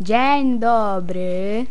Dzień dobry.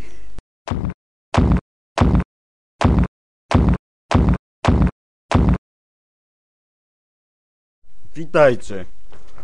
Witajcie.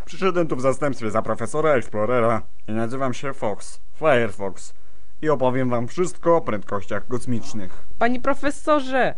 Przyszedłem tu w zastępstwie za profesora Explorera i nazywam się Fox, Firefox. I opowiem wam wszystko o prędkościach kosmicznych. Panie profesorze,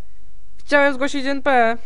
chciałem zgłosić NP.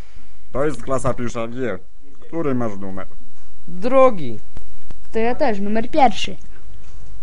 To jest klasa pierwsza G. Który masz numer? Drugi. To ja też, numer pierwszy.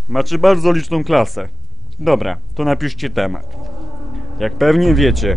Macie bardzo liczną klasę. Dobra, to napiszcie temat. Jak pewnie wiecie,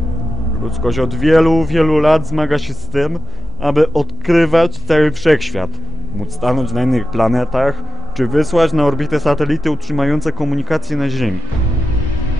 ludzkość od wielu, wielu lat zmaga się z tym, aby odkrywać cały wszechświat, móc stanąć na innych planetach, czy wysłać na orbitę satelity utrzymujące komunikację na Ziemi.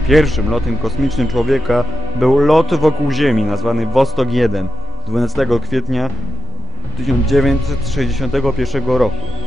Pierwszym lotem kosmicznym człowieka był lot wokół Ziemi, nazwany Vostok 1, 12 kwietnia 1961 roku.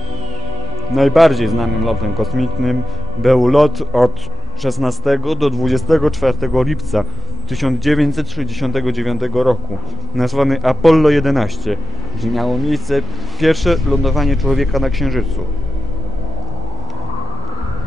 Najbardziej znanym lotem kosmicznym był lot od 16 do 24 lipca 1969 roku, nazwany Apollo 11, gdzie miało miejsce pierwsze lądowanie człowieka na Księżycu.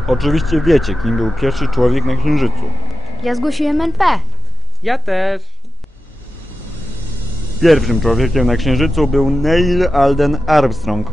Oczywiście wiecie, kim był pierwszy człowiek na Księżycu. Ja zgłosiłem NP. Ja też. Pierwszym człowiekiem na Księżycu był Neil Alden Armstrong,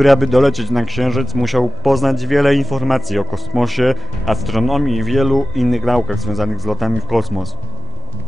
który aby dolecieć na Księżyc musiał poznać wiele informacji o kosmosie, astronomii i wielu innych naukach związanych z lotami w kosmos.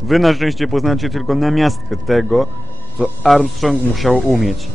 Wy na szczęście poznacie tylko namiastkę tego, co Armstrong musiał umieć.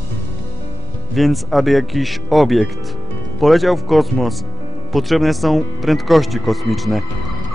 Więc aby jakiś obiekt poleciał w kosmos, potrzebne są prędkości kosmiczne,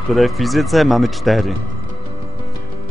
które w fizyce mamy cztery.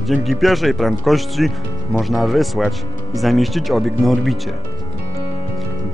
Dzięki pierwszej prędkości można wysłać i zamieścić obiekt na orbicie.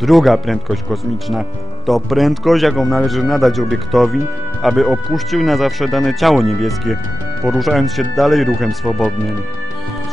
Druga prędkość kosmiczna to prędkość, jaką należy nadać obiektowi, aby opuścił na zawsze dane ciało niebieskie, poruszając się dalej ruchem swobodnym.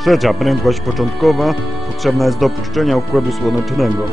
Trzecia prędkość początkowa potrzebna jest do opuszczenia Układu Słonecznego.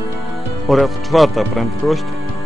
Oraz czwarta prędkość,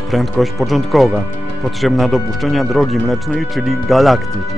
prędkość początkowa, potrzebna do opuszczenia drogi mlecznej, czyli galaktyki.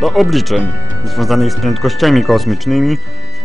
Do obliczeń związanych z prędkościami kosmicznymi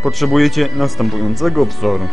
potrzebujecie następującego wzoru.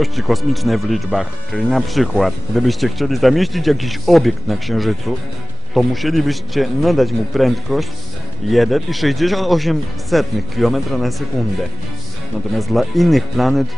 Prędkości kosmiczne w liczbach, czyli na przykład, gdybyście chcieli zamieścić jakiś obiekt na Księżycu, to musielibyście nadać mu prędkość 1,68 km na sekundę. Natomiast dla innych planet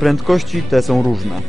prędkości te są różne.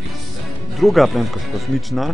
Druga prędkość kosmiczna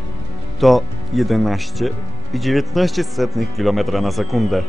to 11,19 km na sekundę.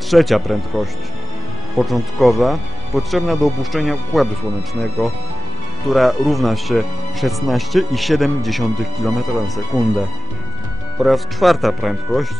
Trzecia prędkość początkowa potrzebna do opuszczenia Układu Słonecznego, która równa się 16,7 km na sekundę. Oraz czwarta prędkość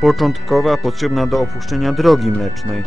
początkowa potrzebna do opuszczenia drogi mlecznej,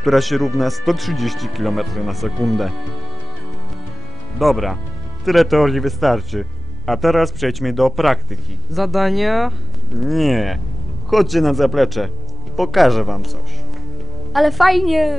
która się równa 130 km na sekundę. Dobra, tyle teorii wystarczy. A teraz przejdźmy do praktyki. Zadania. Nie, chodźcie na zaplecze. Pokażę wam coś. Ale fajnie.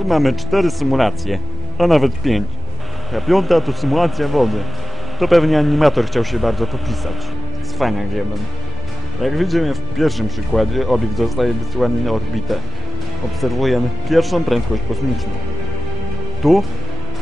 Tu mamy cztery symulacje, a nawet pięć. A piąta to symulacja wody. To pewnie animator chciał się bardzo popisać. Cwaniak jeden. Jak widzimy w pierwszym przykładzie, obiekt zostaje wysyłany na orbitę. Obserwujemy pierwszą prędkość kosmiczną. Tu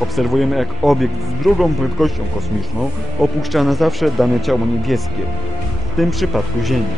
obserwujemy jak obiekt z drugą prędkością kosmiczną opuszcza na zawsze dane ciało niebieskie, w tym przypadku Ziemię.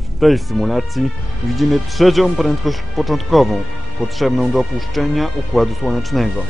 W tej symulacji widzimy trzecią prędkość początkową, potrzebną do opuszczenia Układu Słonecznego.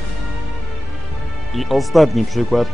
I ostatni przykład,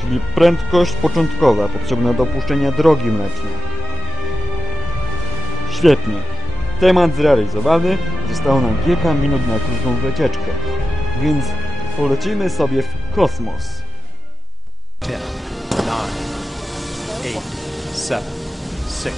czyli prędkość początkowa potrzebna do opuszczenia drogi mlecznej. Świetnie. Temat zrealizowany, zostało nam kilka minut na krótką wycieczkę, więc polecimy sobie w kosmos. 10, 9, 8, 7, 6,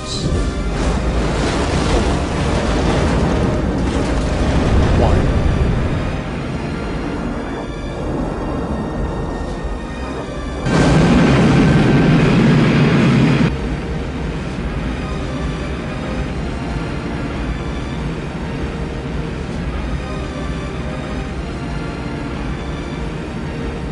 one.